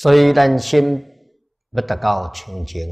所以咱心要达到清净，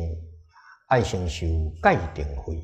爱先修戒定慧。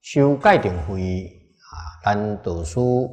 修戒定慧啊，咱读书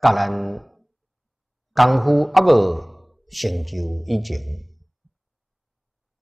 甲咱功夫还无成就以前，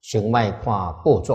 先卖看报纸、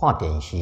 看电视、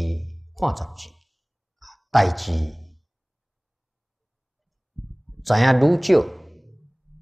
看杂志啊，代志知影愈少，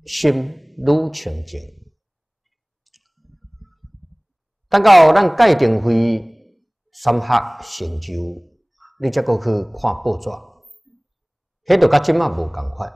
心愈清净。等到咱界定慧三学成就，你才过去看报纸，迄度甲即马无共款。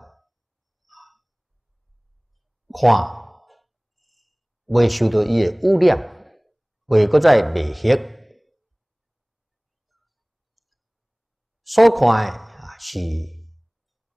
看未受到伊诶污染，未搁再未黑，所看诶是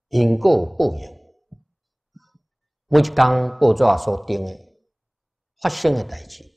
因果报应。每一工报纸所登诶发生诶代志。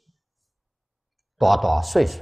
大大细细，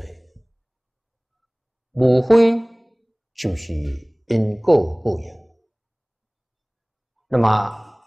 无非就是因果报应。那么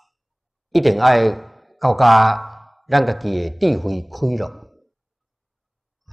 一定爱到家咱家己诶智慧开了，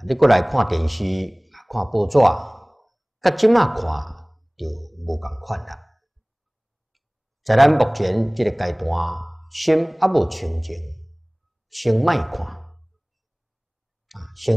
你过来看电视、看报纸，甲即马看就无共款啦。在咱目前这个阶段，心还无清净，先卖看。啊，先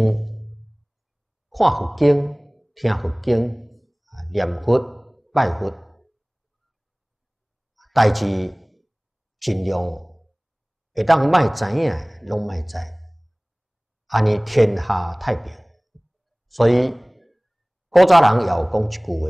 看佛经、听佛经、啊念佛、拜佛，代志尽量会当卖知影，拢卖知，安尼天下太平。所以古早人也有讲一句话，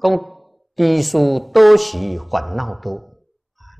讲知书多时烦恼多，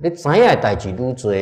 你知影代志愈多，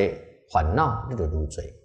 烦恼你就愈多。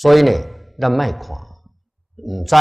所以呢，咱卖看，唔知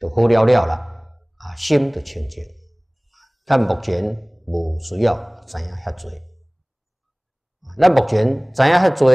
就好了了啦，啊，心就清净。但目前无需要知影遐多，咱目前知影遐多，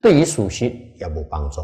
对于事实也无帮助。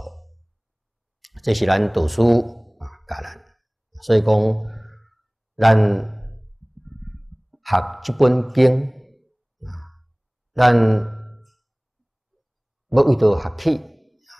这是咱读书啊，教咱。所以讲，咱学一本经啊，咱。要为着学起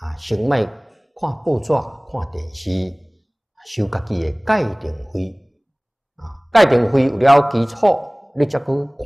啊，先卖看报纸、看电视，修家己的戒定慧啊。戒定慧有了基础，你才去看，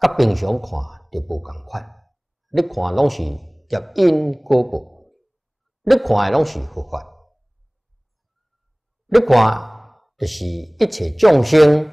甲平常看就无共款。你看拢是接因果报，你看的拢是佛法，你看就是一切众生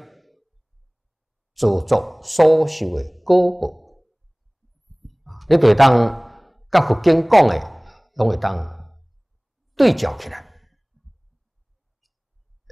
所作所受的果报。你会当甲佛经讲的，拢会当对照起来，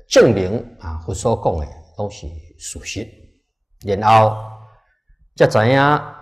证明啊佛所讲的拢是事实，然后才知影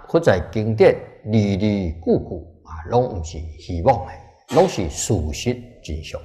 佛在经典字字句句啊，拢毋是虚妄的，拢是事实真相。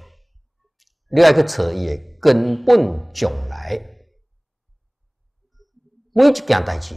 你爱去找伊的。根本将来，每一件代志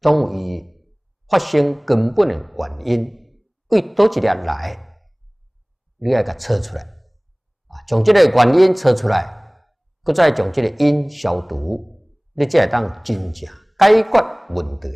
都有伊。发生根本的原因，为多一日来，你要甲测出来，啊，将这个原因测出来，搁再将这个因消除，你才会当真正解决问题。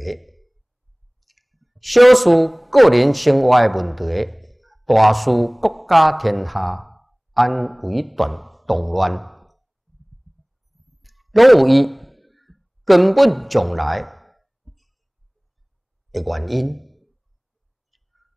小事个人生活的问题，大事国家天下安危断动乱，拢有伊根本将来。的原因，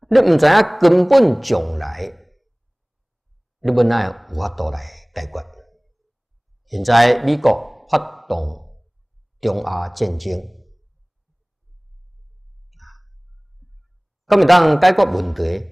你唔知影根本将来，你本来有法度来解决。现在美国发动中亚战争，咁咪当解决问题，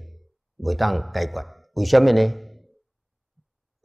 未当解决，为什么呢？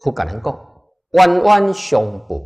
好简单讲，冤冤相报，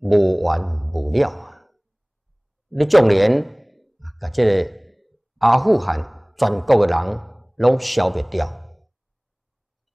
无完无了啊！你纵连啊，这个。阿富汗全国的人拢消灭掉，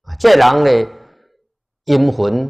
啊，这人呢阴魂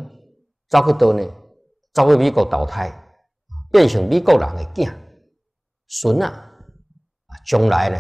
走去倒呢，走去美国投胎，变成美国人的囝孙啊，啊，将来呢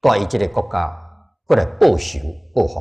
带伊这个国家过来报仇报复，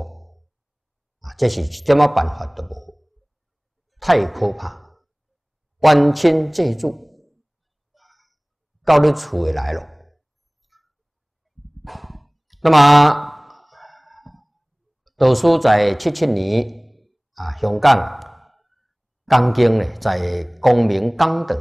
啊，这是一点啊办法都无，太可怕，冤亲债主。到你厝里来了。那么，导师在七七年啊，香港钢筋呢，在光明岗等，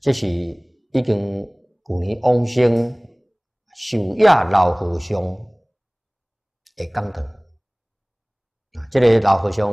这是已经去年往生寿野老和尚的岗等啊，这个老和尚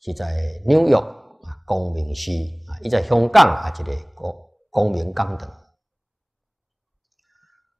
是在纽约啊，光明市啊，伊在香港啊，一个光光明岗等。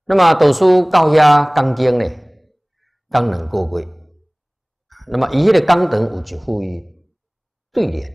那么导师教遐钢筋呢，讲两个月。那么伊迄个钢灯有一副对联，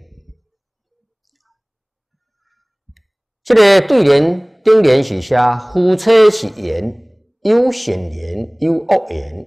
这个对联顶联是写夫妻是缘，有善缘有恶缘，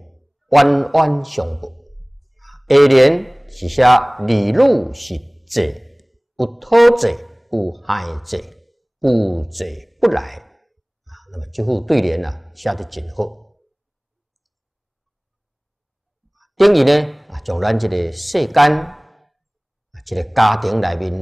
冤冤相报；下联是写离路是贼，有讨贼有害贼，不贼不来。那么这副对联呢，写得真好。等于呢，啊，将咱这个世间，啊，这个家庭内面，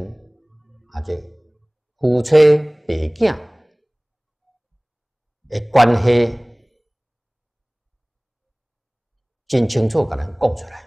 啊，这夫妻爸囝的关系，真清楚，甲咱讲出来。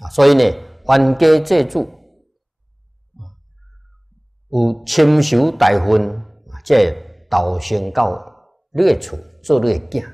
啊，所以呢，冤家债主。有亲手大婚，即投生到你的厝，做你的囝，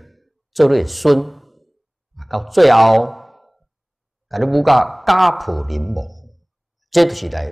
做你的孙，到最后，甲你母家家破人亡，这就是来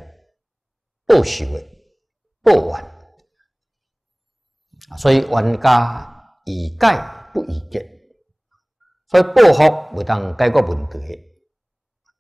报仇的报怨。所以冤家宜解不宜结，所以报复未当解决问题，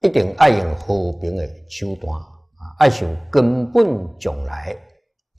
一定爱用和平的手段。啊爱想根本将来，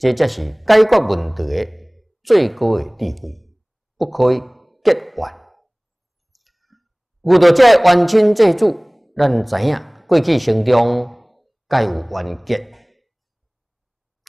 这才是解决问题的最高的智慧，不可以结怨。遇到这冤亲债主，咱知影过去生中该有冤结，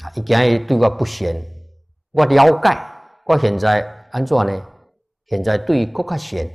啊，伊今日对我不善，我了解，我现在安怎呢？现在对更较善，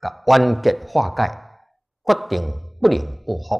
甲冤结化解，决定不能不复。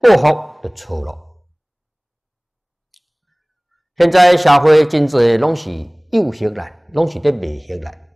报复就错了。现在社会真侪拢是有色人，拢是伫未色人。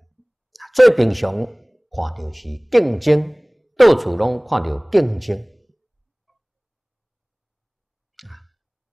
最平常看到是竞争，到处拢看到竞争。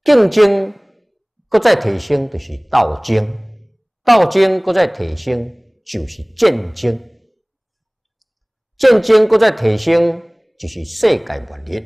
竞争搁再提升就是斗争，斗争搁再提升就是战争，战争搁再提升就是世界末日。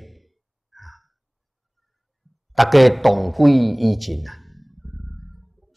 大家同归于尽啊！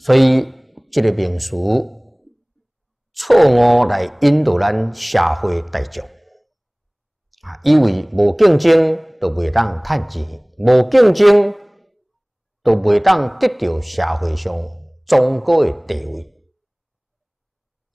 所以这个名词错误来引导咱社会大众啊，以为无竞争就袂当趁钱，无竞争就袂当得到社会上中高的地位，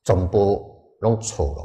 全部拢错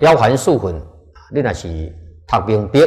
了。了凡四训，你若是读明白。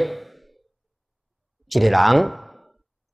一个人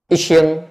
一生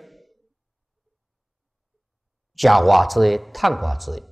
食偌济，趁偌济，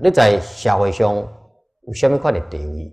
你在社会上有虾米款的地位，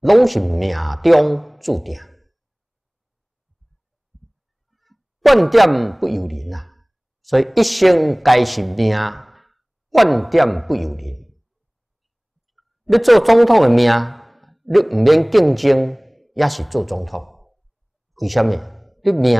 拢是命中注定，半点不由人啊！所以一生该是命，半点不由人。你做总统的命，你唔免竞争，也是做总统。为什么？你命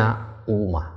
有嘛？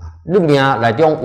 啊，你命内中有，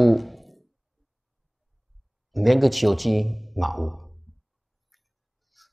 毋免去求钱嘛有。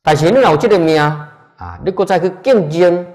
但是你若有这个命啊，你搁再去竞争，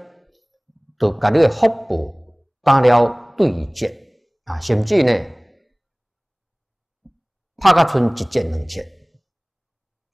就甲你的福报打了对折啊，甚至呢，拍甲剩一折两折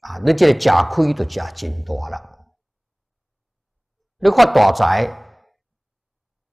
啊，你这个吃亏就吃真大了。你发大财，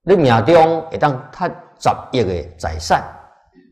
你命中会当赚十亿的财产，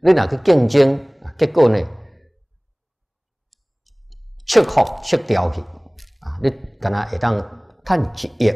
你若去竞争，结果呢，切福切掉去啊！你敢若会当赚一亿，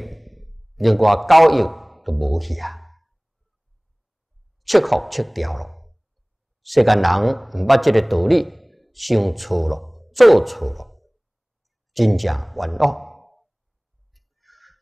另外九亿都无去啊！切福切掉了，世间人毋捌这个道理，想错了，做错了，真正冤枉。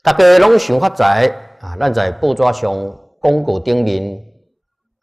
大家拢想发财啊！咱在报纸上广告顶面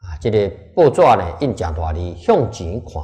啊，这个报纸呢印正大字，向前看，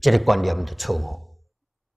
这个观念就错误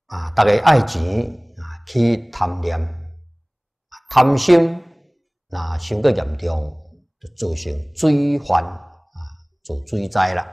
啊！大家爱钱啊，去贪念，贪心那伤过严重，就造成罪犯啊，做罪灾了。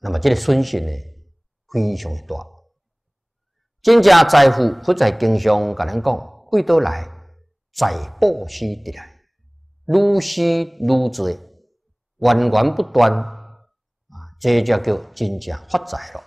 那么这个损失呢，非常大。真正财富，不在经商甲咱讲，贵倒来，财布施得来，愈施愈多，源源不断啊！这就叫真正发财了。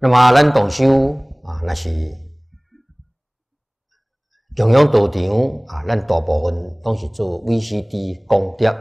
那么咱动手啊，那是中央道场啊，咱大部分都是做 VCD 功德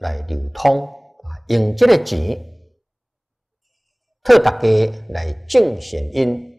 来流通啊，用这个钱。替大家来敬善因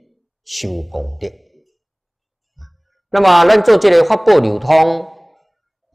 修功德。那么，咱做这个法宝流通，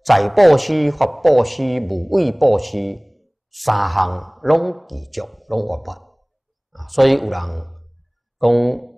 财布施、法布施、无畏布施三项拢持续，拢完满啊！所以有人讲，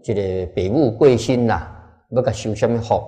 这个父母过身啦，要甲修什么福，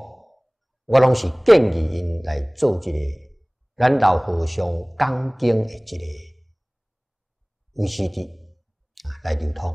我拢是建议因来做这个咱老和尚讲经的这个为师弟。啊，来流通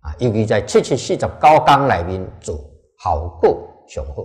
啊，尤其在七七四十九天内面做效果上好。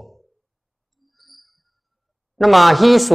那么喜事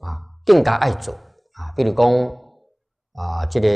啊，更加爱做啊，比如讲啊，这个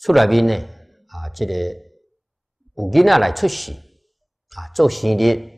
厝内面呢啊，这个有囡仔来出世啊，做生日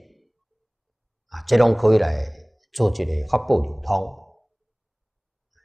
啊，这拢可以来做一个发布流通，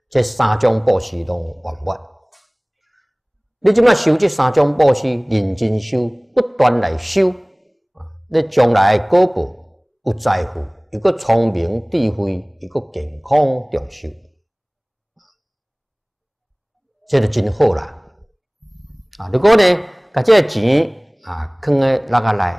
这三种布施拢圆满。你即摆修这三种布施，认真修，不断来修！你将来果报有财富，又个聪明智慧，又个健康长寿，这就真好啦！啊，如果呢，把这钱啊，放在哪个来？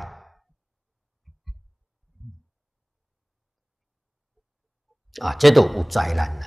啊，这都有灾难啦！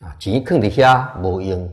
啊，钱放伫遐无用。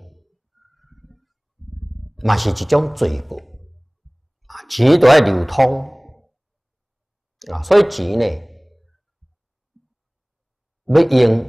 嘛是一种罪过！钱都要流通啊，所以钱呢要用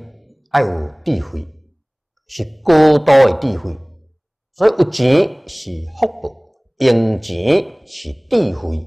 要有智慧，是高度的智慧。所以有钱是福报，用钱是智慧。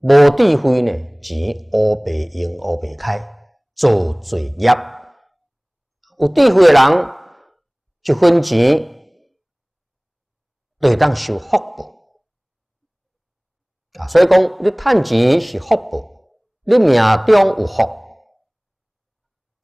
无智慧呢，钱乌白用，乌白开，做罪业。有智慧的人，一分钱。对当受福报所以讲你趁钱是福报，你命中有福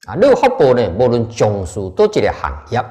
啊，你有福报呢，无论从事多一个行业，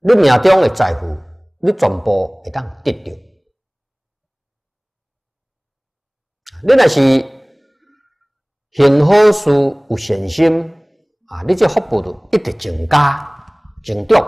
你命中的财富，你全部会当得到。你若是行好事有善心啊，你这福报就一直增加增长。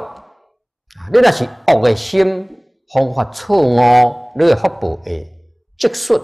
啊！你若是恶的心，方法错误，你的福报会积损，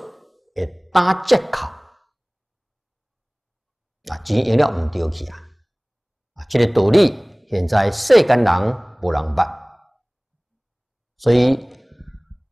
会打折扣。啊，钱用了唔对去啊！啊，这个道理现在世间人无人捌，所以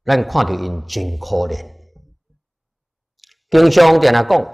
咱看到因真可怜。经常定来讲，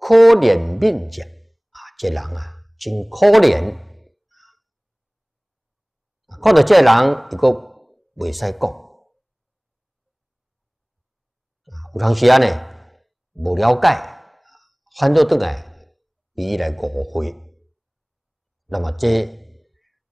可怜命者啊，这人啊，真可怜。看到这人，一个未使讲啊，有当时啊呢，无了解，反倒倒来比伊来误会，那么这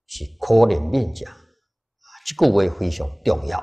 是可怜面讲啊，这句话非常重要，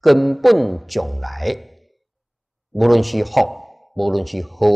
根本将来无论是好，无论是好，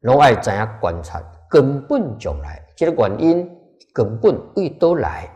拢爱知影观察根本将来，这个原因根本为倒来。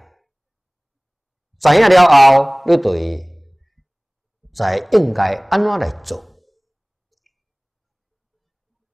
知影了后，你对在应该安怎来做？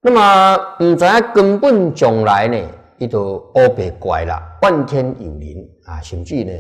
那么唔知影根本将来呢，伊就乌白怪啦，怨天尤人啊，甚至呢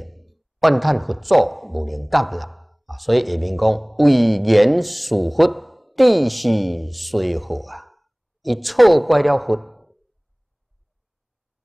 怨叹佛祖无能干啦啊！所以下面讲为言属佛，地是随佛啊，伊错怪了佛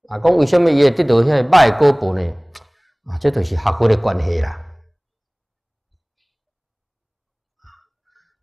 啊！讲为什么伊会得到遐歹果报呢？啊，这都是合佛的关系啦。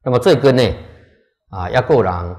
那么最近呢，啊，也有人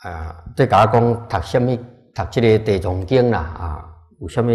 啊，在甲我讲读什么，读这个地藏经啦，啊，有什么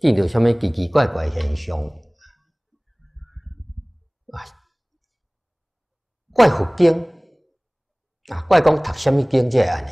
见到什么奇奇怪怪现象，啊，怪佛经，啊，怪讲读什么经才会安尼，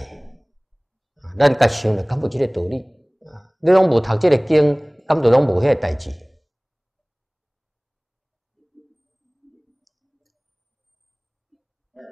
啊，咱甲想了，敢无即个道理？啊，你拢无读即个经，敢就拢无迄个代志？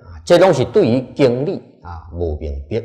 啊这拢是对于经理啊无明白，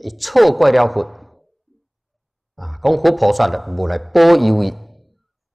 伊错怪了佛。啊，讲佛菩萨无来保佑伊，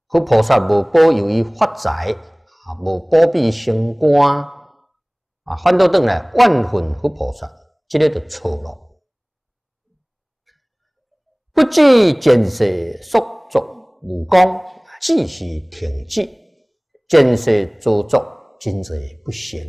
佛菩萨无保佑伊发财啊，无保庇升官。啊，反倒转来万分佛菩萨，这个就错了。不知见世所作无功，只是停止；见世做作，真在不行。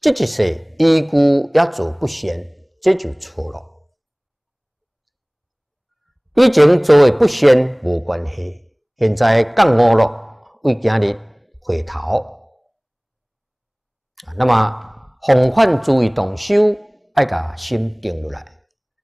这就是依故也做不贤，这就错了。以前做的不贤无关系，现在降恶了，为今日回头。那么防范注意动手，爱把心定落来，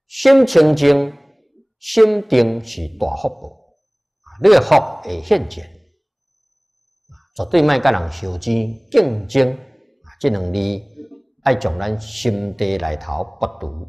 心清净，心定是大福报。你的福会现前，绝对卖甲人相争竞争。这两字爱从咱心地内头不毒，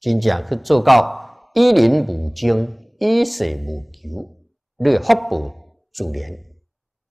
真正去做到以人无争，以世无求，你福报自然，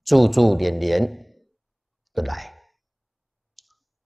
自自然然得来。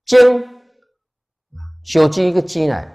争啊，小争个争来，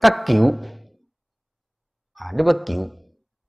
甲求啊，你要求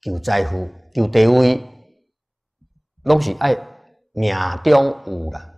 求财富、求地位，拢是爱命中有啦。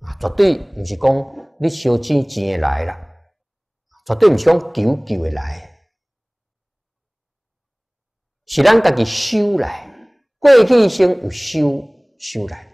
啊，绝对毋是讲你烧钱钱会来啦，绝对毋是讲求求会来，是咱家己修来。过去生有修修来，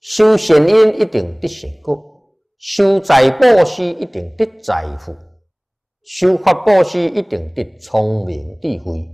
修善因一定得善果，修财布施一定得财富，修法布施一定得聪明智慧，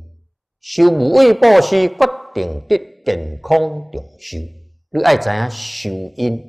修无畏布施决定得健康长寿。你爱知影修因。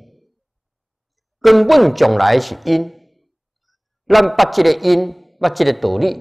根本将来是因，咱把这个因，把这个道理，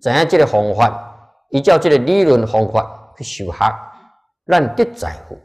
知影这个方法，依照这个理论方法去修学，咱得财富、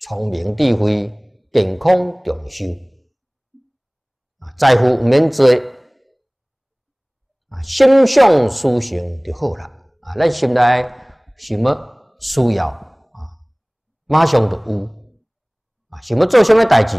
聪明智慧、健康长寿，啊，财富唔免做，啊，心想事成就好了，啊，咱心内什么需要啊，马上就有，啊，想要做什么代志？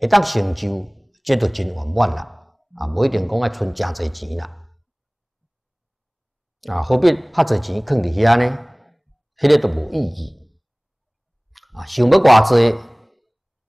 会当成就，这就真圆满啦！啊，不一定讲爱存真侪钱啦。啊，何必拍侪钱放伫遐呢？迄个都无意义。啊，想要偌济，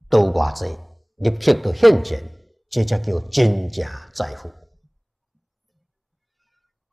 多偌济，立刻就现钱，这才叫真正财富。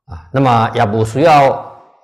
啊，那么也无需要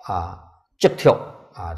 啊，积蓄啊，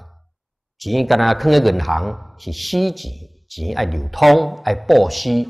钱干那放喺银行是死钱。钱爱流通，爱布施，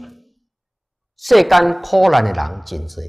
世间苦难的人真多，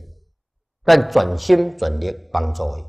咱全心全力帮助伊。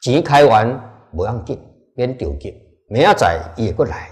钱开完无要紧，免着急，明仔载伊会过来，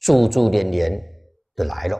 自自连连就来了，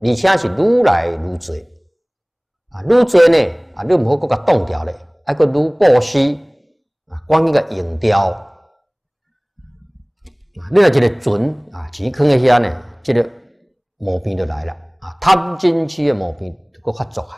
而且是愈来愈多，啊，愈多呢，啊，你毋好搁甲冻掉咧，爱搁愈布施，啊，光伊个用掉。你若一个船啊，钱放喺遐呢，这个毛病就来了啊，贪嗔痴的毛病就搁发作啊，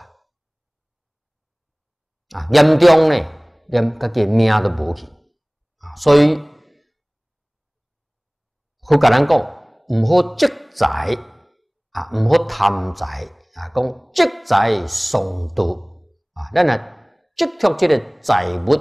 啊，严重呢，连家己命都无去啊，所以，好甲咱讲，毋好积财啊，毋好贪财啊，讲积财伤道啊，咱若积蓄这个财物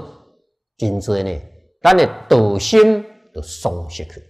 真多呢，咱的道心。就丧失去，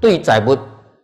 对财物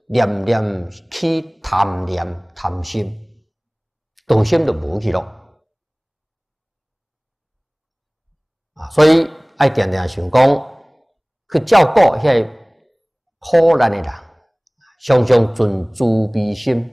念念起贪念贪心，道心就无去咯，啊！所以爱定定想讲去照顾遐苦难的人，常常存慈悲心，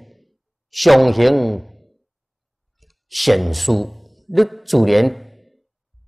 常行善事，你自然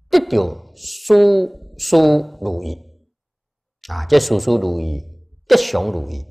得到事事如意。啊，这事事如意，吉祥如意，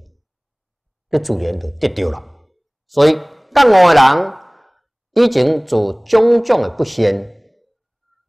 你自然就得到了。所以，觉悟的人已经做种种的不善，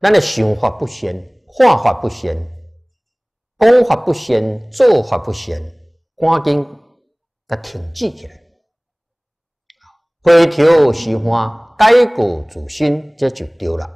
咱的想法不善，看法不善，讲法不善，做法不善，赶紧甲停止起来，回头是岸，改过自新，这就对了。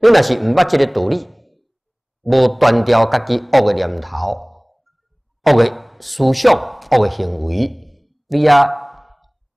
你若是毋捌这个道理，无断掉家己恶的念头、恶的思想、恶的行为，你也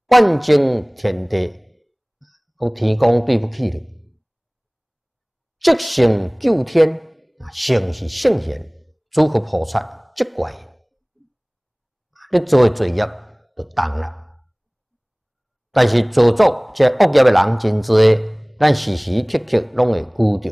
万境天地，和天公对不起你。即成救天，成是圣贤，诸佛菩萨即怪，你做的罪业就重了。但是做作这恶业的人真多。咱时时刻刻拢会顾着，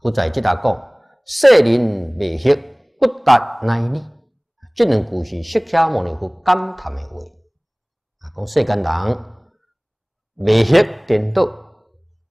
不在即搭讲，世人未识，不达乃理。这两句是释迦牟尼佛感叹的话。啊，讲世间人未识颠倒，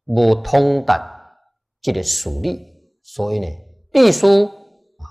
无通达这个事理，所以呢，必须啊，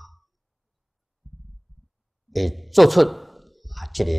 会做出啊这个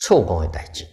错误的代志。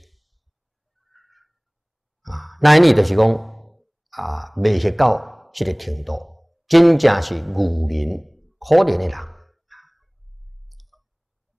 啊，那你就是讲啊，未学到这个程度，真正是愚人可怜的人。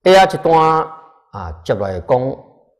第二一段啊，接来讲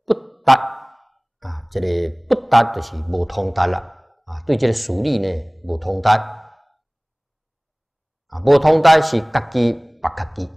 不达啊，这个不达就是无通达啦啊，对这个事理呢无通达啊，无通达是家己白家己，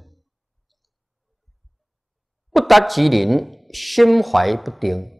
不达之人心怀不定。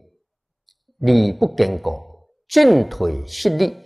理不坚固，进退失利，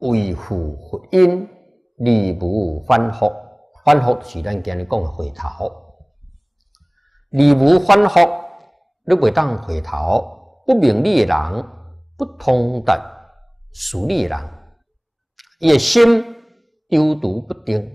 为负福因，理无反复。反复是咱今日讲的回头，理无反复，你袂当回头。不明理的人，不通达事理的人，伊的心丢毒不定，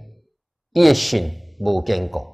伊的心无坚固。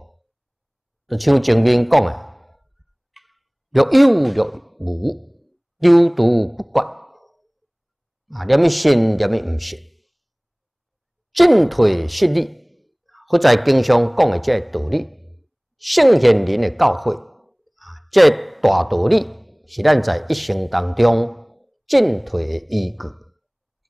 就像前面讲的，若有若无。丢毒不管啊！念咪信，念咪唔信，进退失利，或在经常讲的这道理，圣贤人的教诲啊，这大道理是咱在一生当中进退的依据，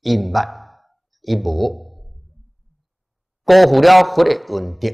伊毋捌一无，辜负了佛的恩德，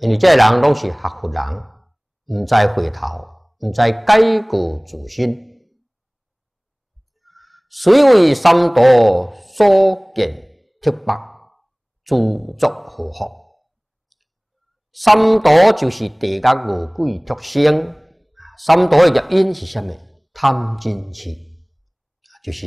因为这人拢是学佛人，唔再回头。毋知改过自新，虽为三毒所见特白，自作何福？三毒就是地甲五鬼特性。三毒的原因是啥物？贪嗔痴，就是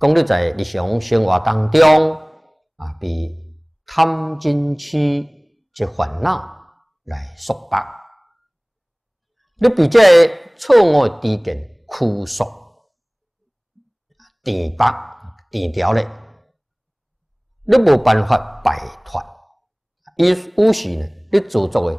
讲你在日常生活当中啊，被贪嗔痴这烦恼来束缚。你比这错误的知见枯缩、颠白、颠调咧，你无办法摆脱。伊有时呢，你自作的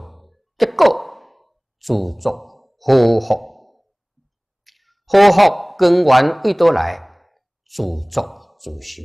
结果，自作祸福，祸福根源为倒来？自作自受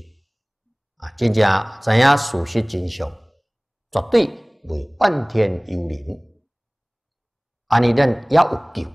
啊！真正知影事实真相，绝对为怨天尤人。安尼，咱也有救。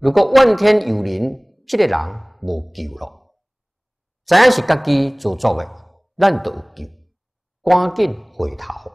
如果怨天尤人，这个人无救了。知影是家己自作的，咱都有救。赶紧回头。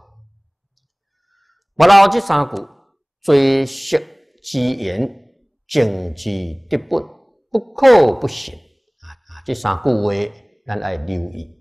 我老这三句：追识之言，正之德本，不可不信。啊啊！这三句话，咱爱留意，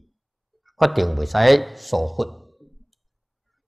决定袂使疏忽。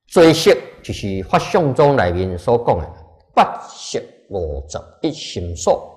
追识就是法相中内面所讲的。八识五十一心所，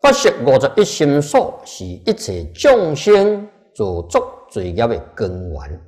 八识五十一心所是一切众生做作罪业的根源，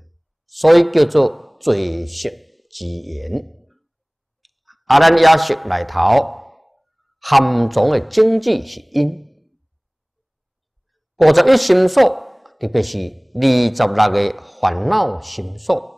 所以叫做罪识之源。阿咱也识来头含藏的经济是因，五十一心所特别是二十六个烦恼心所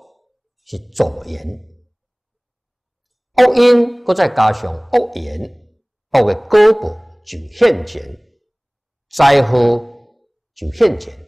是助缘。恶因，搁再加上恶言，恶的果报就现前，灾祸就现前。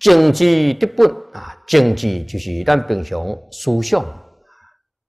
政治的本啊，政治就是咱平常思想、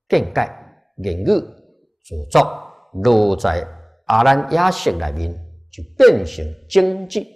见解、言语、著作，落在阿兰雅识内面，就变成经济。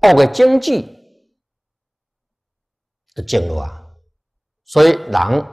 恶的经济的进入啊，所以人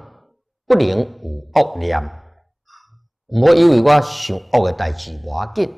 不能有恶念，唔好以为我想恶的代志无要紧，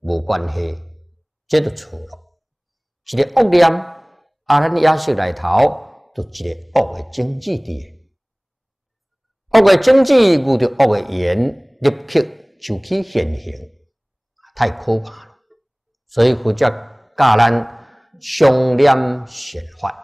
无关系，这就错了。一个恶念，阿兰亚识内头，就一个恶的经济伫。恶的经济遇到恶的言，立刻就去现行，太可怕了。所以佛教教咱。相念显法，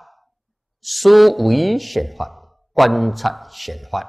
思维显法，观察显法，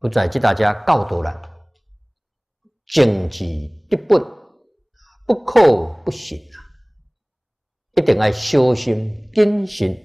不在即大家教导了。政治德本，不可不信啊！一定要小心谨慎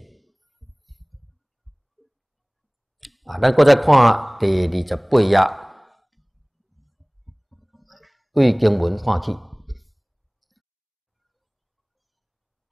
啊！咱搁再看第二十八页，为经文看起。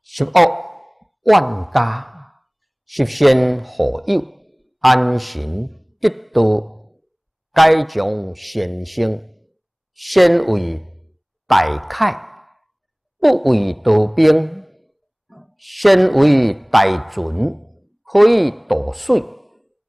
十恶万家，十善何有？安行得道，该将先生，先为大楷，不为道兵；身为大尊，可以渡水。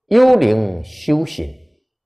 幽灵修行，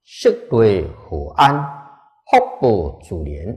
色对和安，福报自然。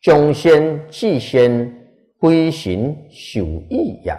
将先至先。非神受益也，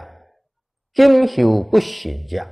今后不信者，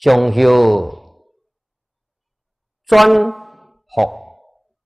将后转复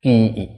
记忆。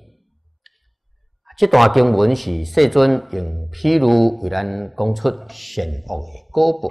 这段经文是世尊用譬如为咱讲出善恶的果报，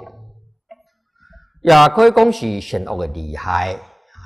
也可以讲是善恶的厉害。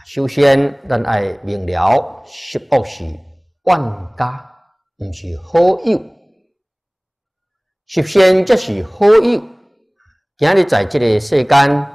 首先，咱爱明了，十恶是万家，毋是好友。十善则是好友。今日在这个世间，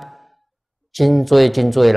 真多真多人，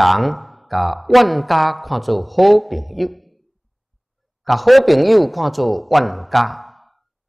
把万家看作好朋友，把好朋友看作冤家，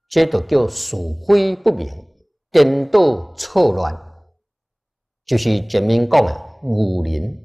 这就叫是非不明、颠倒错乱，就是前面讲的愚人。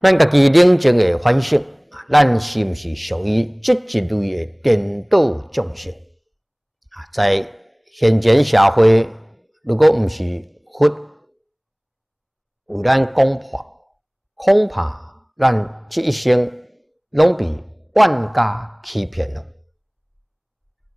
咱家己冷静的反省，咱是毋是属于这一类的颠倒众生？啊在现前社会，如果毋是佛为咱讲法，恐怕咱这一生拢被万家欺骗了。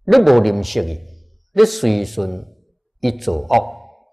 你无认识伊，你随顺伊做恶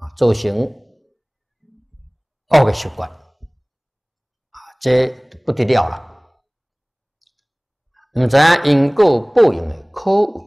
啊，造成恶的习惯啊，这不得了了。毋知影因果报应的可畏。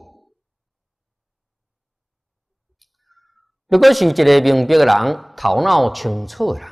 如果是一个明白的人，头脑清楚的人，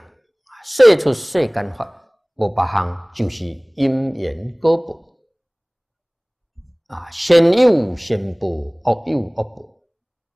说出世间法，无别项，就是因缘果报。啊，善有善报，恶有恶报，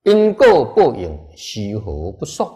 因果报应，丝毫不爽，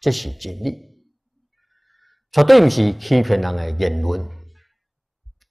这是真理，绝对不是欺骗人的言论。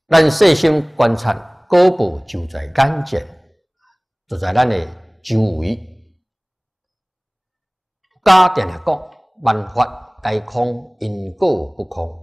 咱细心观察，果报就在眼前，就在咱的周围。家定来讲，万法皆空，因果不空。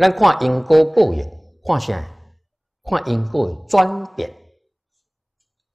咱看因果报应，看啥？看因果的转变，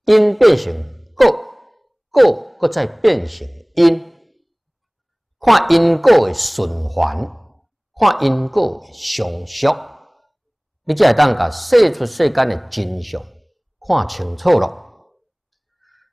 因变成果，果搁再变成因。看因果的循环，看因果的相续，你才会当甲世出世间的真相看清楚了。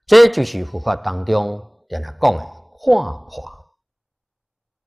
这就是佛法当中定来讲的。看化，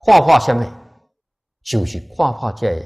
看化什么？就是看化这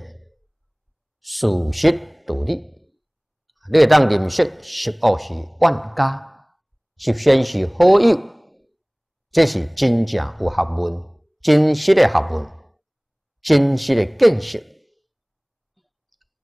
事实道理。你当认识十恶是万家，十善是好友，这是真正有学问、真实的学问、真实的见识。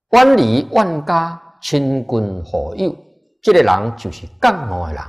管理万家，亲近好友，这个人就是更恶的人。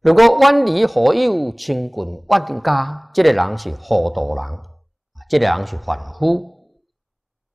如果万里好友亲近万家，这个人是糊涂人，这个人是凡夫。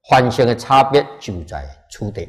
凡圣的差别就在此地，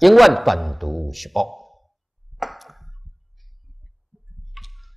永远断除是恶。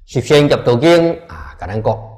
十善业道经啊，甲咱讲。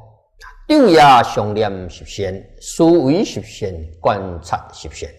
昼夜相念十善，思维十善，观察十善。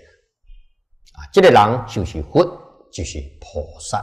啊，这个人就是佛，就是菩萨。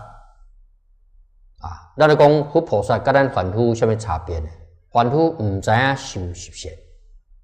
啊，咱来讲佛菩萨，甲咱凡夫有啥物差别呢？凡夫毋知影修十善，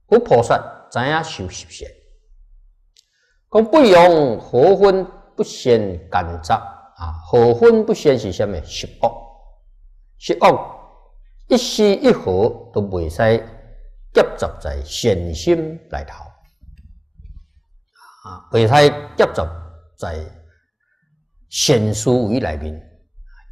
佛菩萨知影修十善。讲不用何分不先干杂啊？何分不先是啥物？十恶，十恶一丝一毫都袂使。夹杂在善心内头，啊，袂使夹杂在善思维内面，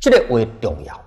这个话重要。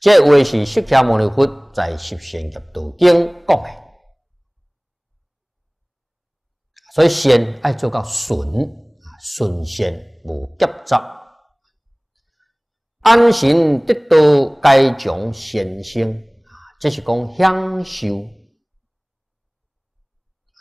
这个话是释迦牟尼佛在《十善业道经》讲的，所以先爱做到顺啊，顺先无夹杂，安心得到该种善心。这是讲享受，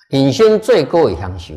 人生最高的享受，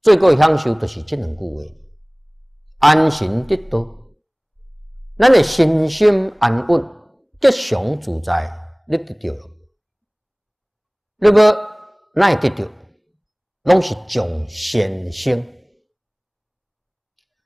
最高的享受就是这两句话：安心得到，咱的身心安稳、吉祥自在，你得到了。那么，哪会得到？拢是种善心。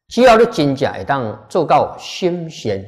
只要你真正会当做到心善、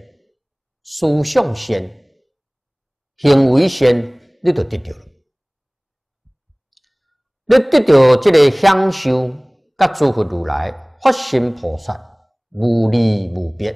思想善。行为善，你就得到了。你得到这个享受，甲诸佛如来发心菩萨无离无别，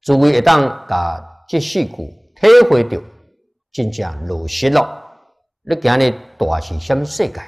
诸位会当甲这四句体会到，真正落实了。你今日大是什么世界？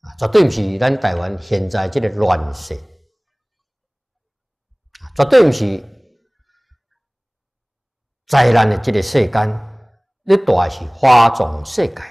啊，绝对不是咱台湾现在这个乱世，绝对不是。灾难的这个世间，你大是花种世界。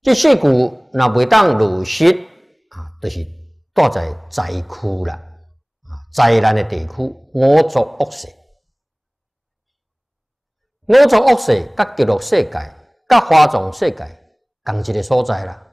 这四句若未当落实啊，就是住在灾区啦啊，灾难的地区，五浊恶世，五浊恶世，甲极乐世界，甲花种世界，同一个所在啦。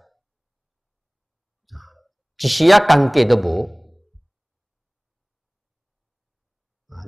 一时啊，间隔都无，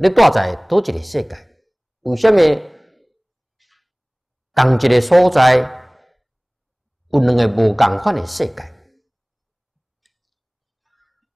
你住在倒一个世界？为什么同一个所在有两个无共款的世界？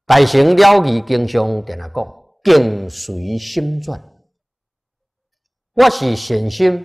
大乘了义经上定来讲，境随心转。我是善心，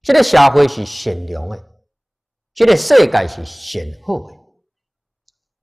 这个社会是善良的，这个世界是善好的。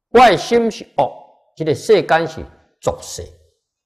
我的心是恶，这个世间是浊世，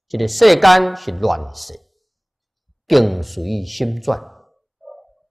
这个世间是乱世。境随心转，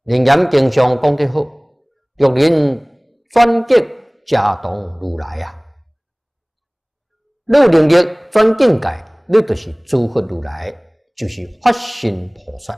灵言经常讲得好，若人转境家同如来啊！你能力转境界，你就是诸佛如来，就是发心菩萨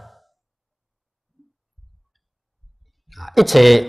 啊！一切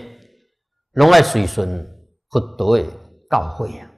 拢爱随顺佛陀的教诲啊！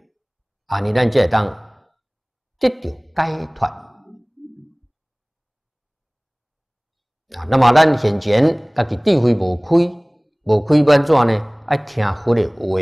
啊，你咱才会当得到解脱。啊，那么咱现前家己智慧无开，无开完怎呢？爱听佛的话。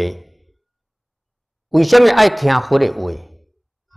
为什么爱听佛的话？啊，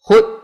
佛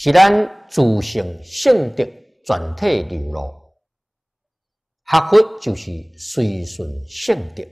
是咱自性性德全体流露，学佛就是随顺性德，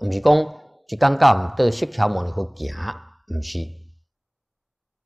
毋是讲一竿竿到释迦牟尼佛行，毋是。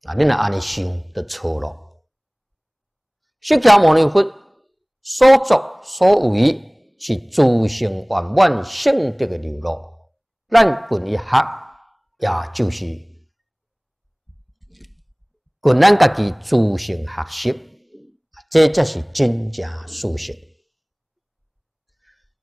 啊，你若安尼想，就错咯。释迦牟尼佛所作所为是自性圆满性德的流露，咱本一学，也就是跟咱家己自行学习，这才是真正殊胜。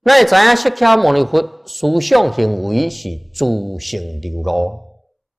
咱会知影释迦牟尼佛思想行为是自性流露，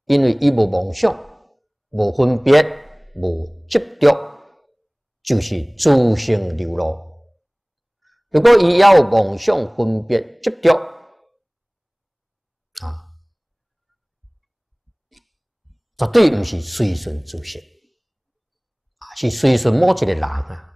因为伊无梦想，无分别，无执着。就是自性流露。如果伊要梦想分别执着啊，绝对毋是随顺自性，是随顺某一个人啊。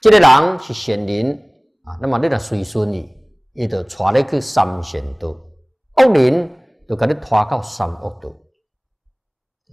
这个人是善人啊，那么你若随顺伊，伊就带你去三善道；恶人就甲你拖到三恶道。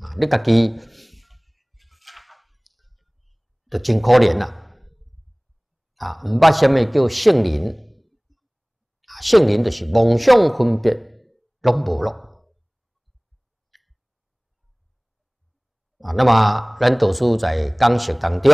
啊，你家己都真可怜啦！啊，毋捌什么叫圣灵，啊，圣灵就是梦想分别拢无咯。啊，那么咱读书在讲学当中，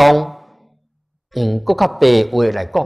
用更较白话来讲，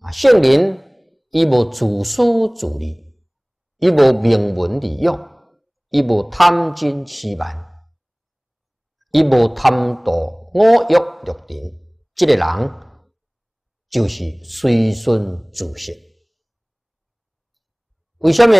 啊，圣人伊无自私自利，伊无名闻利用，伊无贪嗔痴慢，伊无贪图五欲六尘，这个人就是随顺自性。为什么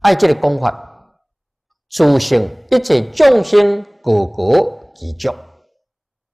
爱这个讲法？自性一切众生各各其足，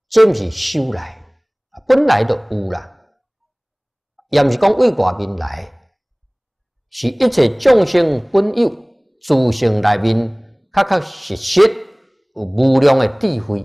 这不是修来，本来就有啦，也不是讲为外面来，是一切众生本有自性内面，确确实实有无量的智慧、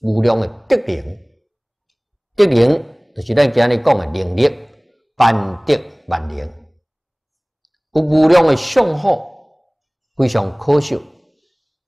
无量的德能，德能就是咱今日讲的能力，万德万能，有无量的相好，非常可惜。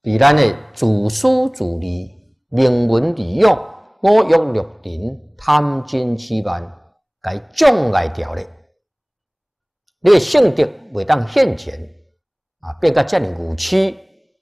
伫咱的自私自利、名闻利用、五欲六尘、贪嗔痴慢，该障碍掉咧。你的性德未当现前啊，变甲遮尔无耻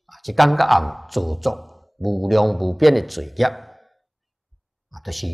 啊，就感觉暗自作无量无边的罪业啊，就是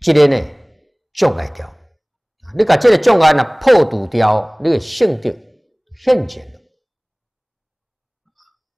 即个呢障碍掉啊。你甲即个障碍若破除掉，你的性德现前。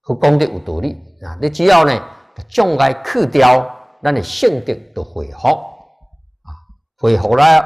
佢讲得有道理啊！你只要呢，障碍去掉，咱的性德都恢复啊，恢复了，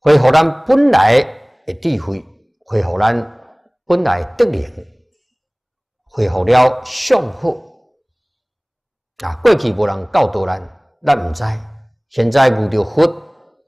恢复咱本来的智慧，恢复咱本来德能，恢复了相好啊！过去无人教导咱，咱唔知，现在遇到佛，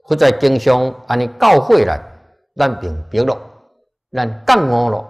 佛在经常安尼教诲咱，咱明白咯，咱感悟咯。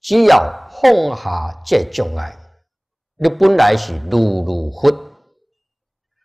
只要放下这障碍，你本来是如如佛。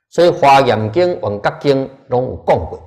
所以《华严经》《王觉经》拢有讲过，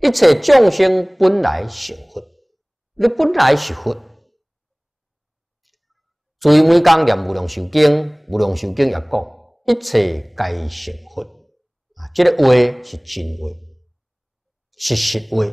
一切众生本来成佛，你本来是佛。所以每讲念无量寿经，无量寿经也讲，一切皆成佛。啊，这个话是真话，是实话。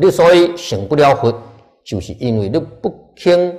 你所以成不了佛。就是因为你不肯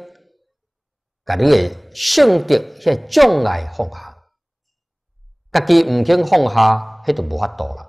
把你的性德迄障碍放下，家己唔肯放下，迄就无法度啦。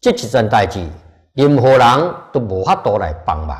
这一件代志，任何人都无法度来帮忙。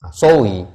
啊，所谓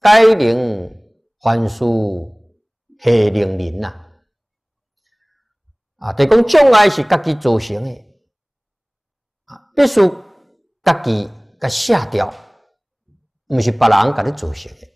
改灵还事下灵人呐。啊，就讲障碍是家己造成的，啊，必须家己甲卸掉。毋是别人甲你造成的。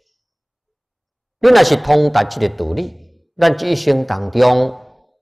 你若是通达即个道理，咱一生当中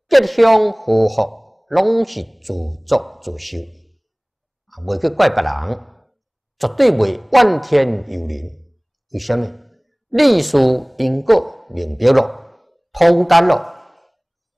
吉祥祸福，拢是自作自受，啊，袂去怪别人，绝对袂怨天尤人。为什么？历史因果明白了，通达了，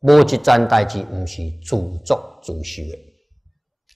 无一件代志毋是自作自受的。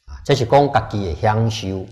啊，这是讲家己的享受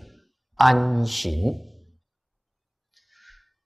安心。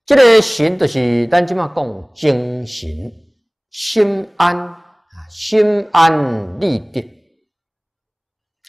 这个神就是咱即马讲精神心安啊，心安理得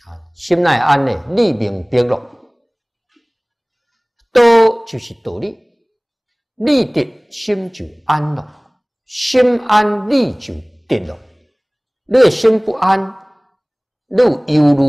啊，心内安呢，理明白了，道就是道理，理得心就安了，心安理就定了。你的心不安，你有忧虑，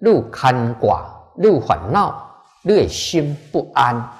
你有牵挂，你有烦恼，你的心不安。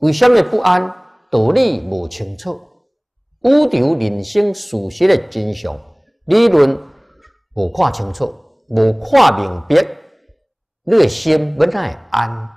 为什么不安？道理无清楚，宇宙人生事实的真相理论无看清楚，无看明白，你的心本来安，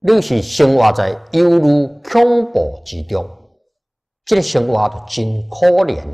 你是生活在犹如恐怖之中，这个生活就真可怜。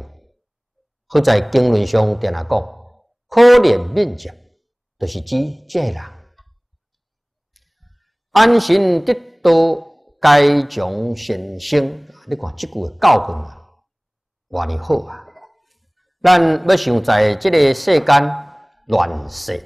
或在经论上定来讲，可怜面讲，就是指这人安心得。都该将先生，你看这句教训啊，话你好啊。咱要想在这个世间乱世，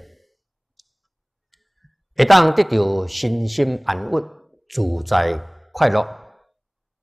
会当得到身心安稳、自在快乐，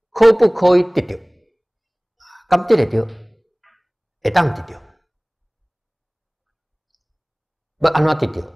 可不可以得到？敢得得到？会当得到？要安怎得到？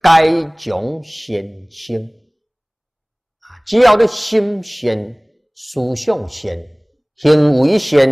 该种先生！只要你心善、思想善、行为善，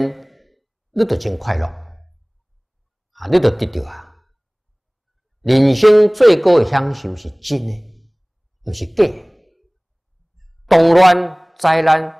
你就真快乐啊！你就得到啊！人生最高的享受是真的，不是假。动乱灾难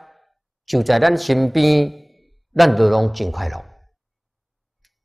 就在咱身边，咱就拢真快乐。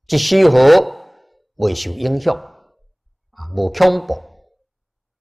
一丝毫未受影响啊，无恐怖，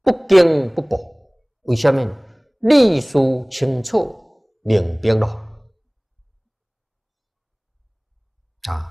不惊不怖。为什么？历史清楚明白了啊！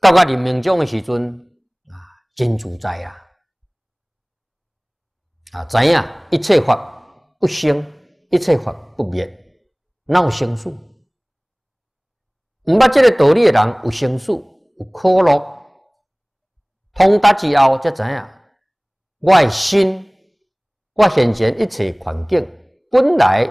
到个临命终的时阵啊，真自在啊！啊，知影一切法不生，一切法不灭，哪有生死？毋捌这个道理的人有生死，有苦乐。通达之后，才知影，我的心，我现前一切环境本来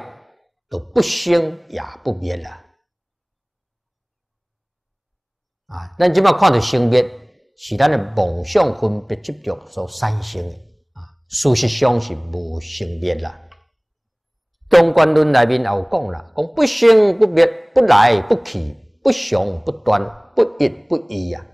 都不生也不灭了。啊，咱即摆看到生灭，是咱的梦想分别执着所产生的。啊，事实上是无生灭啦。中观论内面也有讲啦，讲不生不灭，不来不去，不常不断，不一不异啊。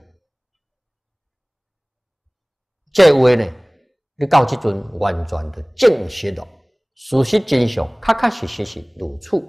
这话呢，你到即阵完全的证实了，事实真相，确确实实是如此。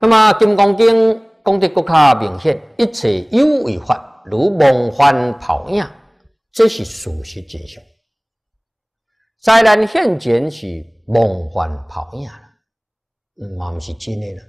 那么《金刚经》。讲得更加明显，一切有为法如梦幻泡影，这是事实真相。灾难现前是梦幻泡影了，嘛毋是真的了。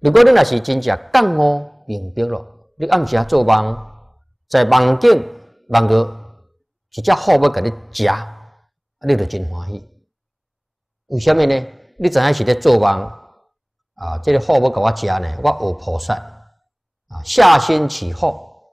如果你若是真正觉悟明白了，你暗时做梦，在梦境梦到一只虎要甲你食，你就真欢喜。为什么呢？你知影是咧做梦。啊！这个好要甲我食呢，我学菩萨啊，下心起好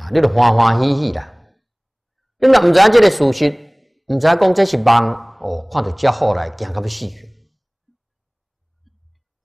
啊，你就欢欢喜喜啦。你若毋知影这个事实，毋知影讲这是梦哦，看到只好来惊到要死去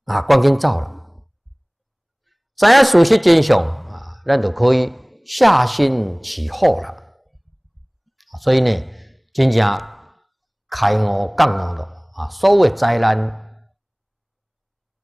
啊，赶紧走了。知影事实真相啊，咱就可以下心起好了。所以呢，真正开悟觉悟了啊，所有灾难。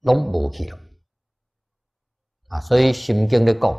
拢无去了啊！所以《心经》咧讲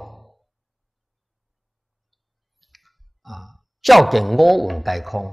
啊，照见五蕴皆空，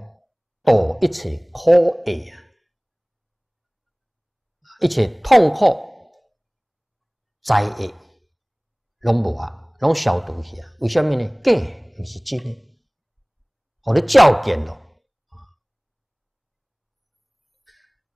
度一切苦厄啊，一切痛苦灾厄拢无啊，拢消除去啊。为什么呢？假毋是真的，互你照见咯啊。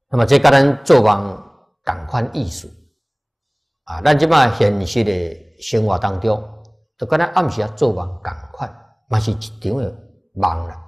那么这个咱做梦。同款意思啊！咱即摆现实的生活当中，就跟咱暗时啊做梦同款，嘛是一场的梦啦。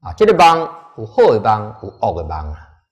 啊，这个梦有好的梦，有恶的梦啦。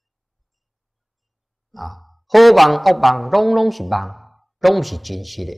啊，好梦恶梦，拢拢是梦，拢是真实的，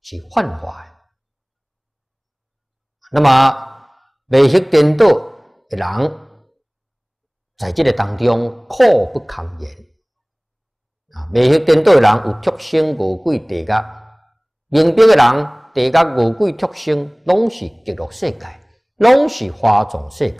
是幻化的。那么未识颠倒的人，在这个当中苦不堪言。啊，未识颠倒的人有畜生无鬼地狱，明白的人地狱无鬼畜生拢是极乐世界，拢是花种世界，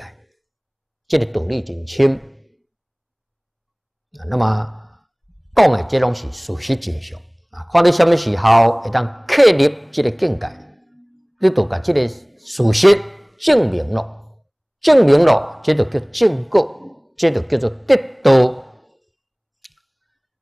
这个道理真深啊。那么讲的这拢是事实真相啊！看你什么时候会当确立这个境界，你都把这个事实证明了，证明了，这就叫正果，这就叫做得到。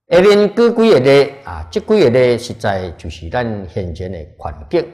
下面举几个例啊，这几个例实在就是咱现前的环境。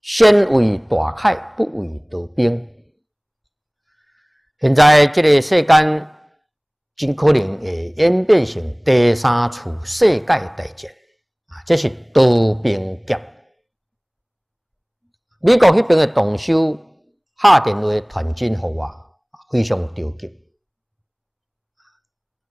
先为大海，不为刀兵。现在这个世间真可能会演变成第三次世界大战啊！这是刀兵劫。美国那边的动手下电话传真给我，非常着急，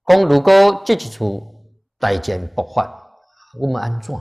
讲如果这一次。大战爆发，我们安怎？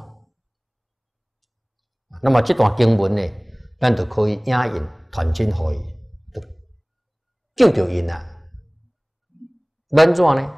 那么这段经文呢，咱就可以引引传真会，救救因啊！安怎呢？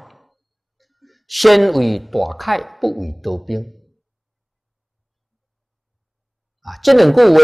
先为大楷，不为刀兵。啊，这两句话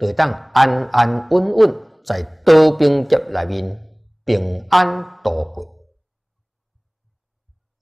就当安安稳稳在刀兵劫内面平安度过，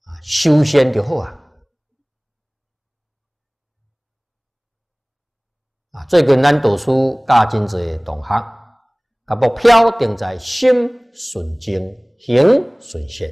啊，修仙就好啊。啊，最近咱读书教真侪同学，把目标定在心顺境，行顺善，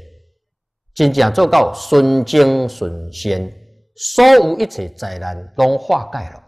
真正做到顺境顺善，所有一切灾难拢化解了。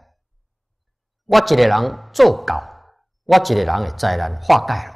我一个人做到，我一个人的灾难化解了。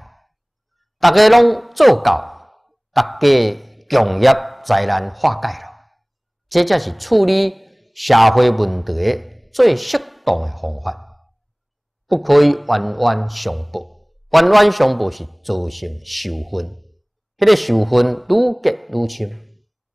大家拢做到，大家共业灾难化解了。这才是处理社会问题最适当的方法。不可以冤冤相报，冤冤相报是造成仇恨，迄个仇恨愈结愈深，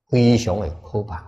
非常的可怕。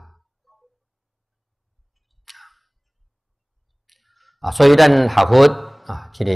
啊，所以咱学佛啊，这个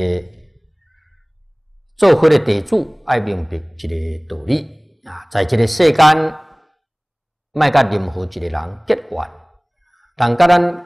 做佛的地主爱明白一个道理啊，在这个世间，卖甲任何一个人结怨，但甲咱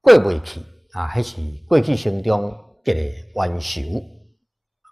过袂去啊，迄是过去心中。一个冤仇，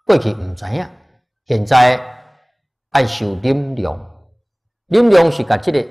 过去毋知影，现在爱受忍量，忍量是甲即个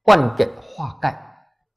关结化解，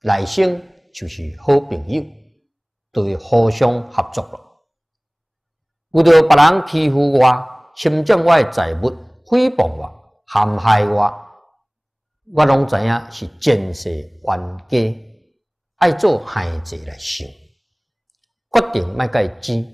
来生就是好朋友，对互相合作了。遇到别人欺负我、侵占我的财物、诽谤我、陷害我，我拢知影是前世冤家，爱做害者来想。决定卖甲伊争，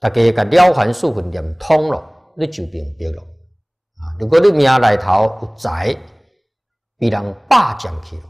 大家甲了凡四训念通了，你就明白了。啊，如果你命内头有财，被人霸占去了，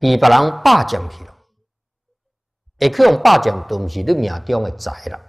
被别人霸占去了，会去用霸占，都毋是你命中的财啦。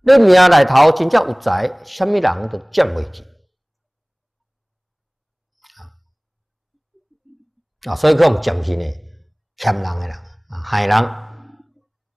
你命内头真正有财，什么人都占袂去。啊，所以佢用占去呢。欠人的人啊，害人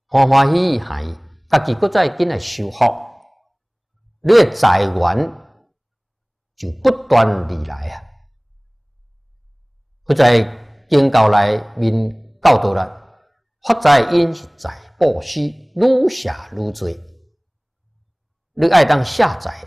欢欢喜喜害，家己搁再紧来修福，你的财源就不断而来啊！佢在经教内面教导啦，发财因是财布施，愈下愈多。你爱当下财，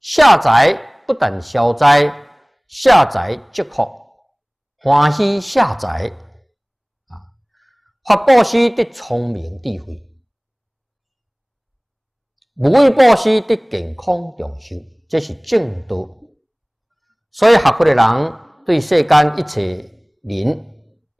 下财不但消灾，下财即福，欢喜下财。发布施得聪明智慧，无为布施得健康长寿，这是正道。所以学佛的人对世间一切人、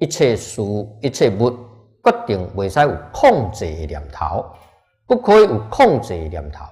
一切事、一切物，决定袂使有控制的念头，不可以有控制的念头，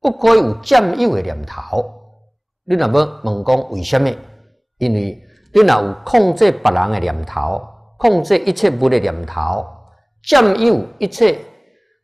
不可以有占有的念头。你若要问讲为什么？因为你若有控制别人的念头。控制一切物的念头，占有一切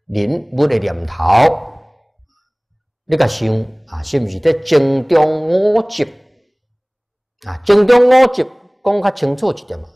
人物的念头，你甲想啊，是毋是在正中五执啊？正中五执讲较清楚一点嘛。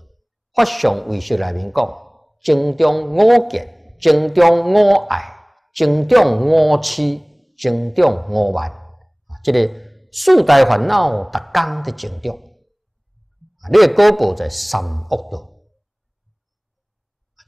法上为识内面讲，正中五见，正中五爱，正中五痴，正中五慢啊！这个四大烦恼，逐工的正中啊！你的果报在三恶道。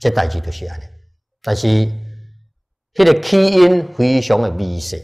这代志就是安尼，但是迄个起因非常的微细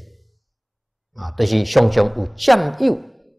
啊，就是常常有占有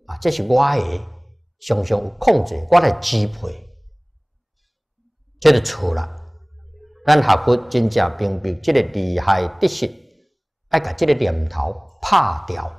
啊，这是我的，常常有控制，我来支配，这就错了。咱学佛真正明白这个厉害得失，要把这个念头拍掉。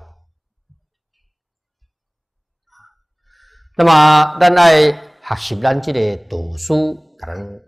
那么，咱来学习咱这个读书，可能。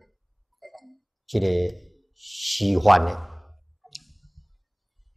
这个示范的，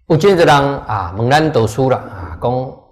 有真个人啊问咱读书啦啊，讲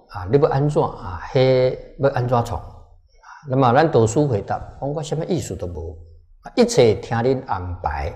啊你要安怎啊？迄要安怎创？那么咱读书回答，讲我什么意思都无，一切听恁安排。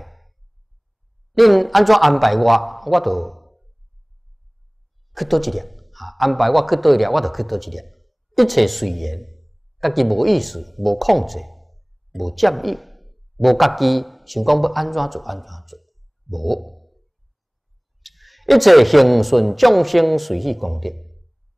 恁安怎安排我，我都去倒一粒啊！安排我去倒一粒，我就去倒一粒。一切随缘，家己无意思，无控制，无占有。无家己想讲要安怎做安怎做，无一切行顺众生随喜功德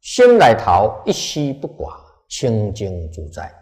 心内头一丝不挂，清净自在。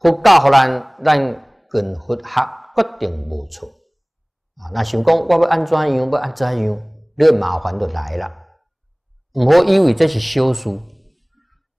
佛教互咱，咱跟佛学决定无错啊！那想讲我要安怎样，要安怎样，你麻烦就来了。毋好以为这是小事，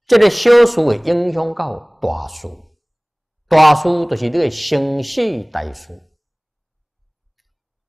这个小事会影响到大事，大事就是你的生死大事。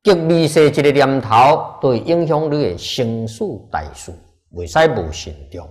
极微细一个念头，都会影响你的生死大事，未使无慎重。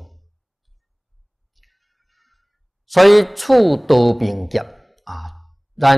所以处多兵劫啊，咱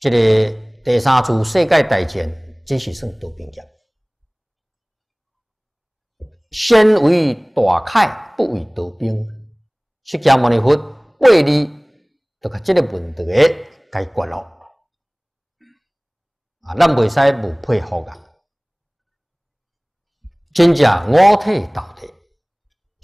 这个第三次世界大战，即是算多兵劫。先为大凯，不为多兵。释迦牟尼佛八字，就甲这个问题解决咯。啊，咱未使无配合啊！真正五体投地。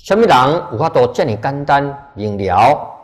什么人有法度这么简单明了，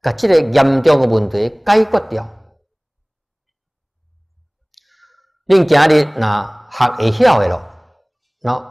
把这个严重的问题解决掉？恁今日若学会晓的咯，喏，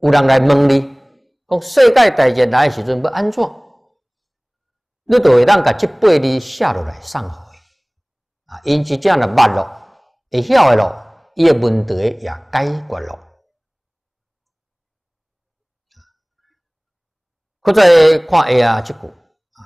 有人来问你，讲世界大战来的时阵要安怎？你就会当把这八字写落来送回，啊，因此这样的捌咯，会晓的咯，伊的问题也解决咯。搁再看下啊，这句啊，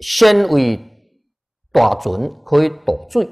先为大船可以渡水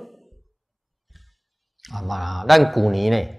啊嘛，咱旧年呢，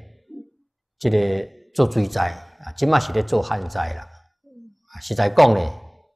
这个做水灾啊，即马是咧做旱灾啦。啊，实在讲呢，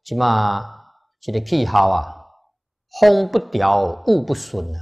即马这个气候啊，风不调，雾不顺啊，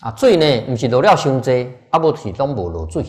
啊，水呢，毋是落了伤济，啊，无是拢无落水。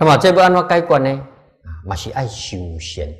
那么这要安怎解决呢？啊，嘛是爱修仙。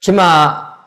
起码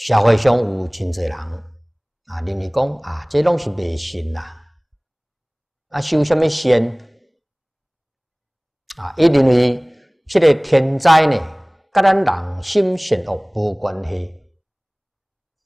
社会上有真济人啊，认为讲啊，这拢是迷信啦。啊，修什么仙？啊，伊认为这个天灾呢，跟咱人心善恶无关系，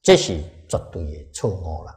这是绝对的错误啦。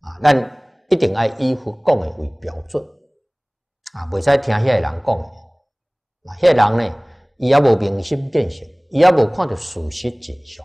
啊，咱。一定要以佛讲的为标准啊！袂使听遐个人讲的，啊，遐个人呢，伊也无明心见性，伊也无看到事实真相。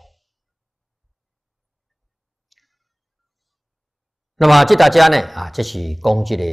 那么，这大家呢，啊，这是讲这个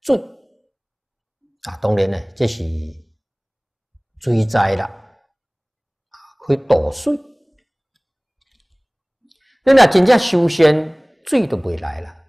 罪啊，当然呢，这是罪灾啦，啊，可以倒水。你若真正修仙，水都袂来了。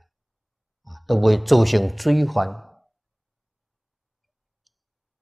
都会造成水患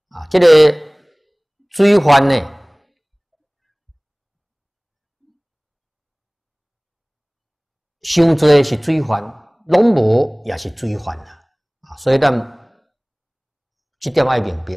啊！这个水患呢，伤多是水患，拢无也是水患啊！啊，所以咱这点爱明白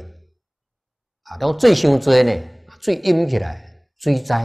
啊。当最伤多呢，水淹起来，水灾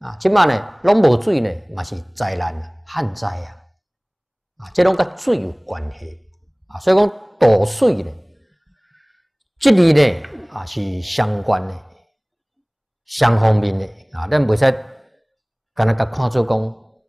啊！即马呢，拢无水呢，嘛是灾难啊，旱灾啊！啊，这拢跟水有关系啊，所以讲倒水呢，这里呢啊是相关的，相方面的啊，咱袂使干那个看做讲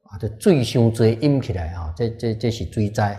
啊，这水伤多淹起来啊，这这这是水灾，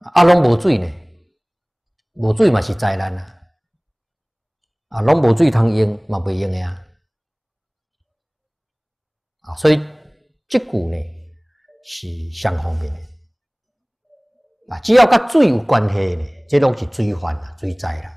啊，拢无水呢，无水嘛是灾难啊，啊，拢无水通用嘛袂用的啊，啊，所以这句呢。是相方面的啊，只要甲水有关系的，这拢是水患啊、水灾啦。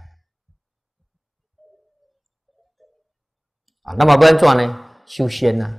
啊，那么要安怎呢？修仙呐，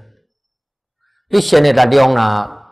你仙的力量呐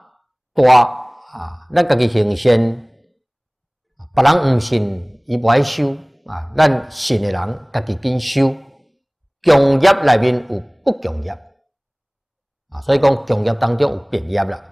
大啊，咱家己行仙，别人唔信，伊不爱修啊。咱信的人家己紧修，强业内面有不强业啊，所以讲强业当中有别业啦。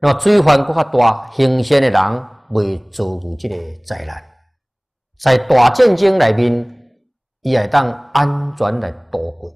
那么水患更较大，行善的人未遭遇这个灾难，在大战争里面，伊会当安全来度过。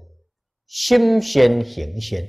心先行先，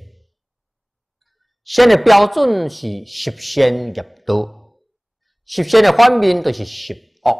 先的标准是十善业道，十善的反面就是十恶，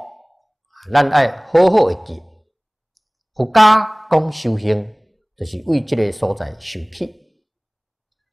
咱爱好好的记。佛家讲修行，就是为这个所在受气，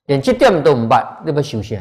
连这点都毋捌，你要修啥？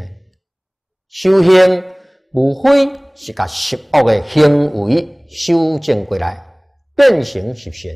修行无非是把十恶的行为修正过来，变成十善。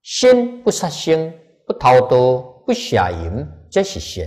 心不杀生，不偷盗，不邪淫，这是善；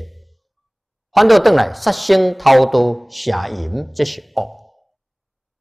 反倒转来杀生、偷盗、邪淫，这是恶。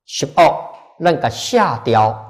十恶，咱甲下掉。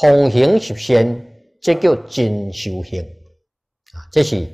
奉行十善，这叫真修行啊！这是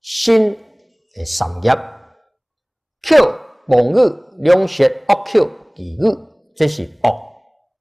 心的三业。口妄语两舌恶口绮语，这是恶。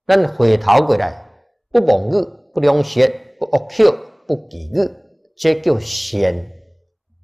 咱回头过来，不妄语，不两舌，不恶口，不绮语，这叫善。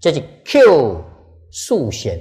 这是口素善。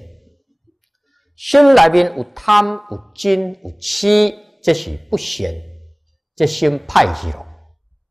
心内面有贪、有嗔、有痴，这是不善。这心歹去了。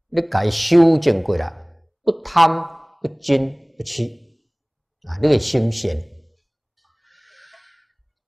你该修正过来，不贪不嗔不痴啊！你个心善，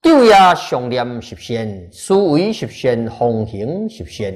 昼夜常念十善，思维十善，奉行十善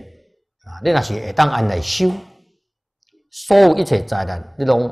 啊！你若是会当按来修，所有一切灾难，你拢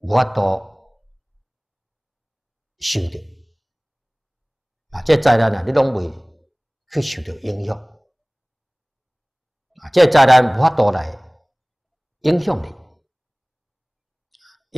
无法度受着啊！这灾难啊，你拢未去受到影响。啊，这灾难无法度来影响你，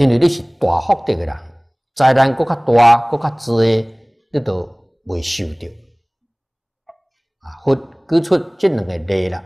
因为你是大福德的人，灾难搁较大、搁较济，你都未受着。啊，佛举出这两个例啦，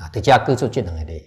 啊，伫遮举出这两个例，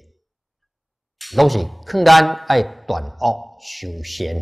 拢是劝咱爱断恶修善。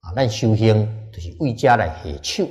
啊，咱修行就是为遮来下手。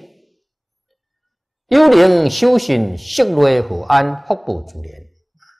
幽灵修行，色内和安，福报自然。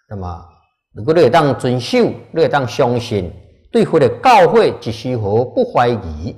那么，如果你会当遵守，你会当相信，对佛的教诲一丝毫不怀疑。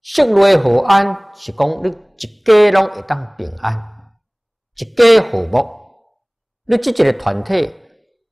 色内和安是讲你一家拢会当平安，一家和睦。你这一个团体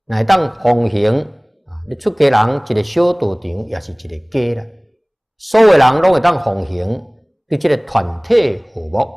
乃当奉行啊，你出家人一个小道场也是一个家啦。所有人拢会当奉行，你这个团体和睦。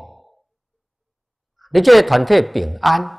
你这个团体平安、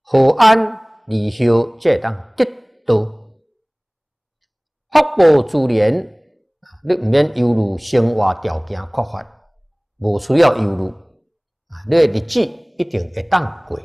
和安、离休，这当得到福报自然。你唔免忧虑生活条件缺乏，无需要忧虑啊！你的日子一定会当过，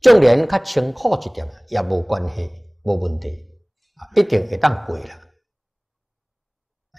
纵然较清苦一点也无关系，无问题啊！一定会当过啦。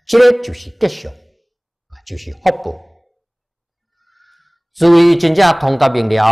这个就是吉祥啊，就是福报。至于真正通达明了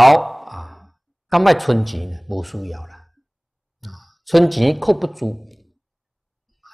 啊，敢卖存钱呢？无需要啦，啊，存钱靠不住，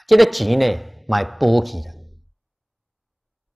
这个钱呢，卖保去了，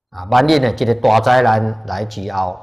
啊，万一呢，这个大灾难来之后，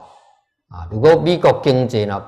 啊，如果美国经济呢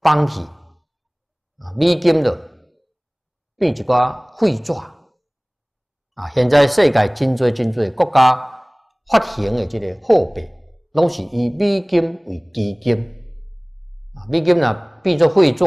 崩起，啊，美金的变一寡废纸，啊，现在世界真多真多国家发行的这个货币。拢是以美金为基金，啊，美金若变做废纸，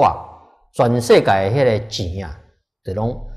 全世界的迄个钱啊，就拢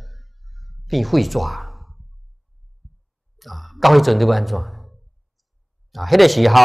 变废纸，到迄阵你要安怎？啊，迄个时候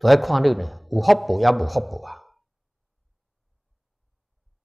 都要看你呢，有福报也无福报啊，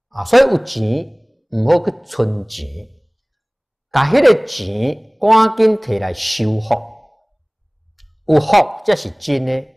啊，所以有钱毋好去存钱，把迄个钱赶紧摕来修福。有福，这是真的，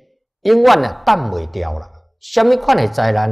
永远啊挡袂掉啦。什么款的灾难，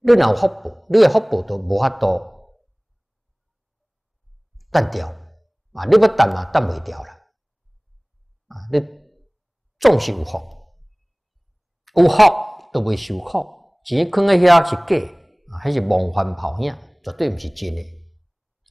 你若有福报，你的福报都无法度挡掉啊！你要挡嘛，挡袂掉啦。啊，你总是有福，有福都袂受苦。钱放在遐是假啊，还是梦幻泡影，绝对毋是真的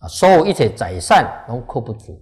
啊！所有一切财产拢靠不住，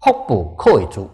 福报靠会住。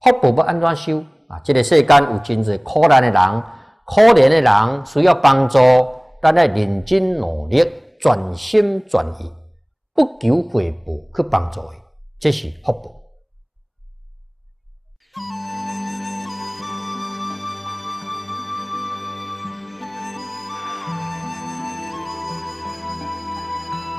福报要安怎修啊？这个世间有真侪可怜的人，可怜的人需要帮助，咱要认真努力，全心全意，不求回报去帮助伊，这是福报。